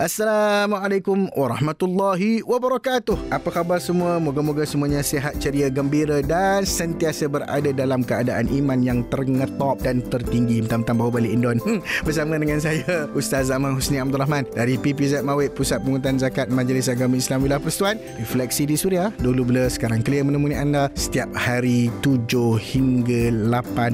Assalamualaikum warahmatullahi wabarakatuh. Apa khabar semua? Moga-moga semuanya sihat, ceria, gembira dan sentiasa berada dalam keadaan iman yang terngetop dan tertinggi. Mentang-mentang bawa balik Indon. Hmm, bersama dengan saya, Ustaz Zaman Husni Abdul Rahman dari PPZ Mawid, Pusat Pengutan Zakat Majlis Agama Islam Wilayah Persatuan. Refleksi di Suria, dulu bila sekarang clear menemui anda setiap hari 7 hingga 8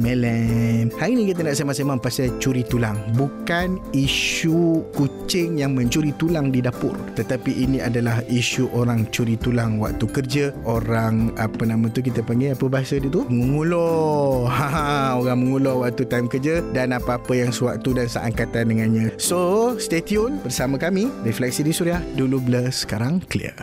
malam. Hari ini kita nak sembang-sembang pasal curi tulang. Bukan isu kucing yang mencuri tulang di dapur. Tetapi ini adalah isu orang curi tulang waktu kerja. Orang apa nama tu kita panggil apa bahasa dia tu? Mengulur ha orang mengulur waktu time kerja dan apa-apa yang sewaktu dan seangkatan dengannya. So stay tune bersama kami refleksi di suria dulu blur sekarang clear.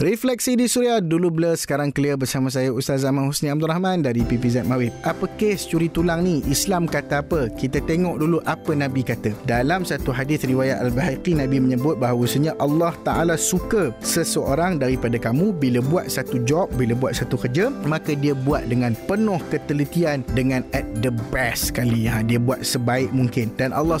Refleksi di suria dulu blur sekarang clear bersama saya Ustaz Zaman Husni Abdul Rahman dari PPZ Mawib. Apa kes curi tulang ni? Islam kata apa? Kita tengok dulu apa Nabi kata. Dalam satu hadis riwayat Al-Bahaqi Nabi menyebut menyebut bahawasanya Allah Ta'ala suka seseorang daripada kamu bila buat satu job, bila buat satu kerja, maka dia buat dengan penuh ketelitian dengan at the best sekali. Ha, dia buat sebaik mungkin. Dan Allah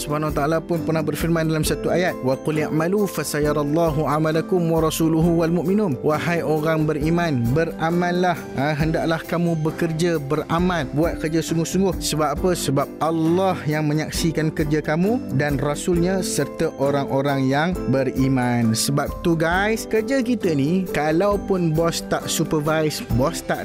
Subhanahu Wa Ta'ala pun pernah berfirman dalam satu ayat, Wa qul ya'malu fasayarallahu amalakum wa rasuluhu wal mu'minum. Wahai orang beriman, beramallah. Ha, hendaklah kamu bekerja, beramal, buat kerja sungguh-sungguh. Sebab apa? Sebab Allah yang menyaksikan kerja kamu dan Rasulnya serta orang-orang yang beriman. Sebab tu guys, kerja kita ni kalau pun bos tak supervise, bos tak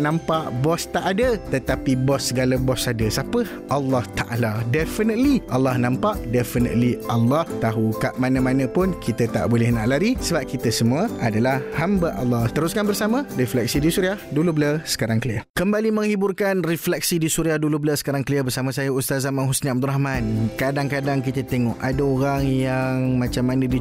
nampak, bos tak ada, tetapi bos segala bos ada. Siapa? Allah Taala. Definitely Allah nampak, definitely Allah tahu. Kat mana-mana pun kita tak boleh nak lari sebab kita semua adalah hamba Allah. Teruskan bersama Refleksi di Suria. Dulu blur, sekarang clear. Kembali menghiburkan Refleksi di Suria dulu blur sekarang clear bersama saya Ustaz Zaman Husni Abdul Rahman. Kadang-kadang kita tengok ada orang yang macam mana dia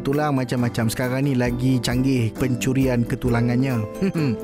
tulang macam-macam. Sekarang ni lagi canggih pencurian ketulangannya.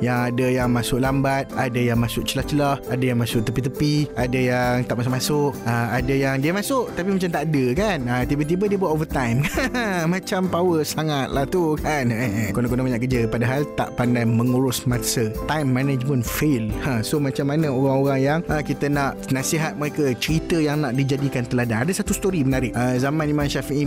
Yang ada yang masuk lambat ada yang masuk celah-celah ada yang masuk tepi-tepi ada yang tak masuk-masuk. Uh, ada yang dia masuk tapi macam tak ada kan? Uh, tiba-tiba dia buat overtime. Macam power sangat lah tu kan? Kena-kena banyak kerja. Padahal tak pandai mengurus masa. Time management fail. Ha, so macam mana orang-orang yang uh, kita nak nasihat mereka cerita yang nak dijadikan teladan. Ada satu story menarik. Uh, zaman Imam Syafi'i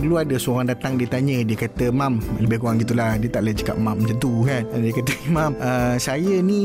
dulu ada seorang datang dia tanya dia kata mam lebih kurang gitulah. Dia tak boleh cakap mam macam tu kan? Dia kata mam uh, saya ni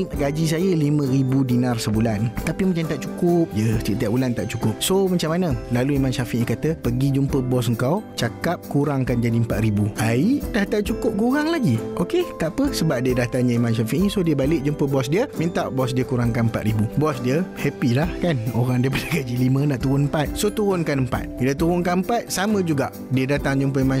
gaji saya 5000 dinar sebulan. Tapi macam tak cukup. Ya setiap bulan tak cukup. So macam mana? Lalu Imam Syafi'i kata pergi jumpa bos engkau cakap kurangkan jadi 4000 ai dah tak cukup kurang lagi. Okey tak apa. Sebab dia dah tanya Imam Syafi'i so dia balik jumpa bos dia minta bos dia kurangkan 4000 bos dia happy lah kan? Orang dia pada gaji 5 nak turun 4 so turunkan 4 bila turunkan 4 sama juga. Dia datang jumpa Imam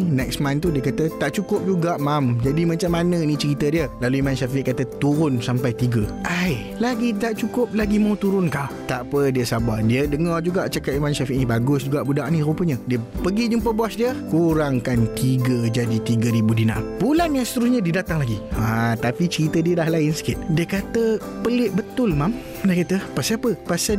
Next month tu dia kata tak cukup juga mam. Jadi macam mana ni cerita dia? Lalu Imam Syafiq kata turun sampai tiga. Ai lagi tak cukup lagi mau turun kah? Tak apa dia sabar. Dia dengar juga cakap Imam Syafiq bagus juga budak ni rupanya. Dia pergi jumpa bos dia kurangkan tiga jadi tiga ribu dinar. Bulan yang seterusnya dia datang lagi. Ha, tapi cerita dia dah lain sikit. Dia kata pelik betul mam dia kata pasal apa? Pasal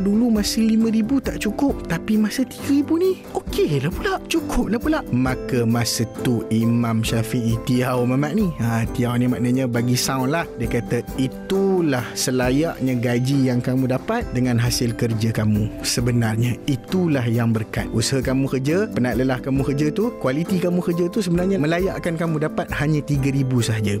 dulu lima ribu tak cukup tapi masa tiga ribu ni okey lah pula. Cukup lah pula. Maka masa tu Imam Syafi'i tiau mamat ni ha, tiau ni maknanya bagi sound lah. Dia kata itulah selayaknya gaji yang kamu dapat dengan hasil kerja kamu. Sebenarnya itulah yang berkat. Usaha kamu kerja penat lelah kamu kerja tu kualiti kamu kerja tu sebenarnya melayakkan kamu dapat hanya 3000 sahaja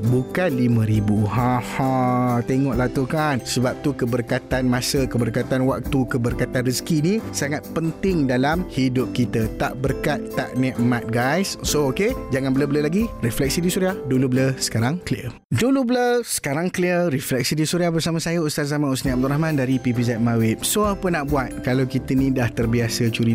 bukan 5000 ha ha. Tengoklah tu kan. Sebab tu keberkatan masa keberkatan waktu keberkatan rezeki ni sangat penting dalam hidup kita. Tak berkat tak nikmat guys. So okay jangan blur-blur lagi. Refleksi di suria dulu blur sekarang clear. Dulu blur sekarang clear. Refleksi di suria bersama saya Ustaz Zaman Usni Abdul Rahman dari PPZ Mawib. So apa nak buat? Kalau kita ni dah terbiasa curi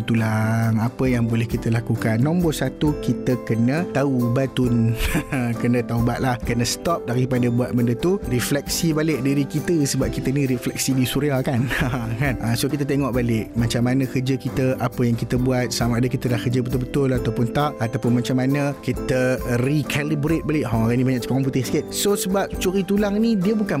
tulang apa yang boleh kita lakukan? Nombor satu kita kena tahu batun. Kena taubat lah kena stop daripada buat benda tu. Refleksi balik diri kita sebab kita ni refleksi di suria kan? Kan? Ah, so kita tengok balik macam mana kerja kita apa yang kita buat sama ada kita dah kerja betul-betul ataupun tak ataupun macam mana kita recalibrate balik. Ha, orang ni banyak cakap orang putih sikit. So sebab curi tulang ni dia bukan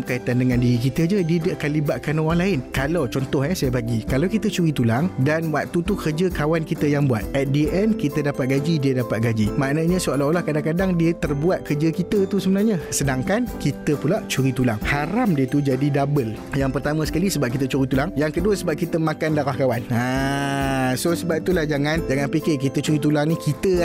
berkaitan dengan diri kita je. Dia, dia akan libatkan orang lain. Kalau contoh eh saya bagi. Kalau kita curi tulang dan waktu tu kerja kawan kita yang buat at the end kita dapat gaji dia dapat gaji. Maknanya seolah-olah kadang-kadang dia terbuat kerja kita tu sebenarnya. Sedangkan kita pula curi tulang. Haram dia tu jadi double. Yang pertama sekali sekali sebab kita curi tulang. Yang kedua sebab kita makan darah kawan. Ha, so sebab itulah jangan jangan fikir kita curi tulang ni kita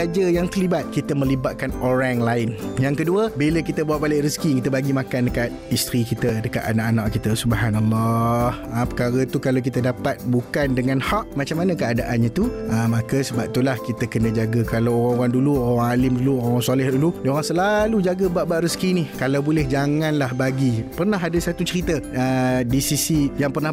aja yang terlibat. Kita melibatkan orang lain. Yang kedua, bila kita bawa balik rezeki, kita bagi makan dekat isteri kita, dekat anak-anak kita. Subhanallah. Ha, perkara tu kalau kita dapat bukan dengan hak, macam mana keadaannya tu? Ha, maka sebab itulah kita kena jaga kalau orang-orang dulu, orang alim dulu, orang soleh dulu, dia orang selalu jaga bab-bab rezeki ni. Kalau boleh janganlah bagi. Pernah ada satu cerita uh, di sisi yang pernah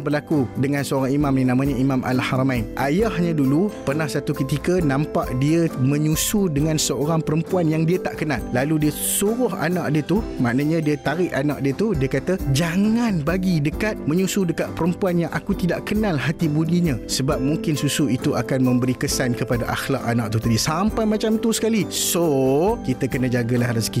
berlaku dengan seorang imam ni namanya Imam Al-Haramain. Ayahnya dulu pernah satu ketika nampak dia menyusu dengan seorang perempuan yang dia tak kenal. Lalu dia suruh anak dia tu, maknanya dia tarik anak dia tu, dia kata jangan bagi dekat menyusu dekat perempuan yang aku tidak kenal hati budinya sebab mungkin susu itu akan memberi kesan kepada akhlak anak tu tadi. Sampai macam tu sekali. So, kita kena jagalah rezeki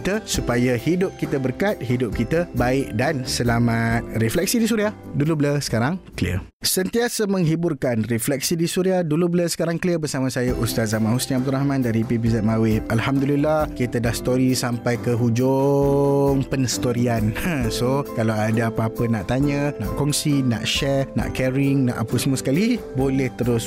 kita supaya hidup kita berkat, hidup kita baik dan selamat. Refleksi di Suria. Dulu blur, sekarang clear. Sentiasa menghiburkan Refleksi di Suria. Dulu blur sekarang clear Bersama saya Ustaz Zaman Husni Abdul Rahman Dari PBZ Mawib. Alhamdulillah Kita dah story Sampai ke hujung Penstorian So Kalau ada apa-apa nak tanya Nak kongsi Nak share Nak caring Nak apa semua sekali Boleh terus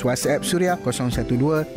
WhatsApp Suria 012-555-1053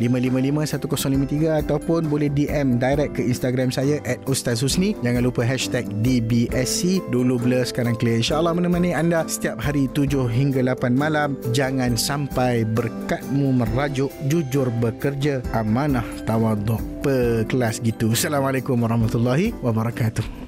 Ataupun boleh DM Direct ke Instagram saya At Ustaz Husni. Jangan lupa hashtag DBSC Dulu blur sekarang clear InsyaAllah menemani anda Setiap hari 7 hingga 8 malam malam jangan sampai berkatmu merajuk jujur bekerja amanah tawaduk pekelas gitu. Assalamualaikum warahmatullahi wabarakatuh